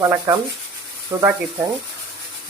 வணக்கம். சுதா கிச்சன்.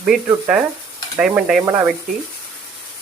பீட்ரூட்டை டைமண்ட் டைமண்டாக வெட்டி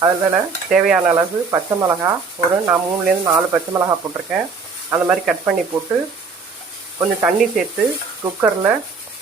அதில் தேவையான அளவு பச்சை மிளகா ஒரு நான் மூணுலேருந்து நாலு பச்சை மிளகா போட்டிருக்கேன். அந்த மாதிரி கட் பண்ணி போட்டு கொஞ்சம் தண்ணி சேர்த்து குக்கரில்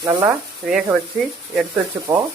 நல்லா வேக வச்சு எடுத்து வச்சுப்போம்.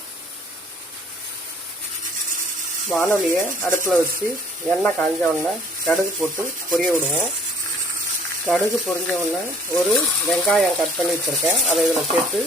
வானொலியை அடுப்பில் வச்சு எண்ணெய் காஞ்ச உடனே கடுகு போட்டு பொரிய விடுவோம். கடுகு பொரிஞ்ச உடனே ஒரு வெங்காயம் கட் பண்ணி வச்சுருக்கேன். அதை இதில் சேர்த்து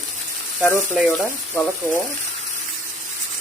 கருவேப்பிலையோட வதக்குவோம்.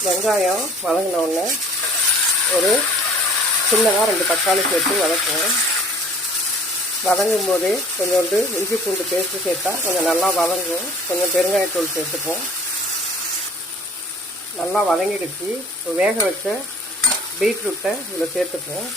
வெங்காயம் வதங்கினோடனே ஒரு சின்னதாக ரெண்டு தக்காளி சேர்த்து வதக்குவோம். வதங்கும் போதே கொஞ்சோண்டு இஞ்சி பூண்டு பேஸ்ட்டு சேர்த்தா கொஞ்சம் நல்லா வதங்கும். கொஞ்சம் பெருங்காயத்தூள் சேர்த்துப்போம். நல்லா வதங்கிடுச்சு. வேக வச்ச பீட்ரூட்டை இதில் சேர்த்துப்போம்.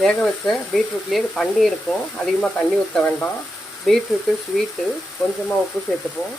வேக வச்ச பீட்ரூட்லேயே தண்ணி இருக்கும். அதிகமாக தண்ணி ஊற்ற வேண்டாம். பீட்ரூட்டு ஸ்வீட்டு கொஞ்சமாக உப்பு சேர்த்துப்போம்.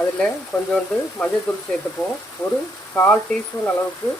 அதில் கொஞ்சோண்டு மஞ்சள்தூள் சேர்த்துப்போம். ஒரு கால் டீஸ்பூன் அளவுக்கு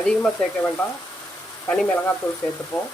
அதிகமாக சேர்க்க வேண்டாம். தனி மிளகாத்தூள் சேர்த்துப்போம்.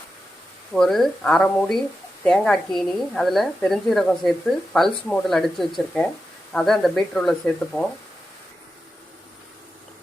ஒரு அரை மூடி தேங்காய் கீனி அதில் பெருஞ்சீரகம் சேர்த்து பல்ஸ் மோடில் அடித்து வச்சுருக்கேன். அதை அந்த பீட்ரூட்டில் சேர்த்துப்போம்.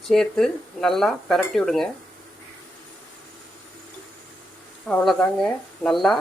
சேர்த்து நல்லா பிரட்டி விடுங்க. அவ்வளோதாங்க நல்லா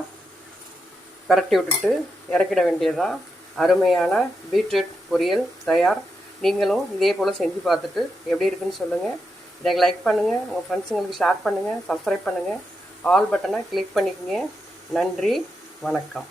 பரட்டி விட்டுட்டு இறக்கிட வேண்டியதுதான். அருமையான பீட்ரூட் பொரியல் தயார். நீங்களும் இதே போல் செஞ்சு பார்த்துட்டு எப்படி இருக்குன்னு சொல்லுங்கள் எனக்கு லைக் பண்ணுங்கள் உங்கள் ஃப்ரெண்ட்ஸுங்களுக்கு ஷேர் பண்ணுங்கள் சப்ஸ்கிரைப் பண்ணுங்கள் ஆல் பட்டனை கிளிக் பண்ணிக்கோங்க. நன்றி. வணக்கம்.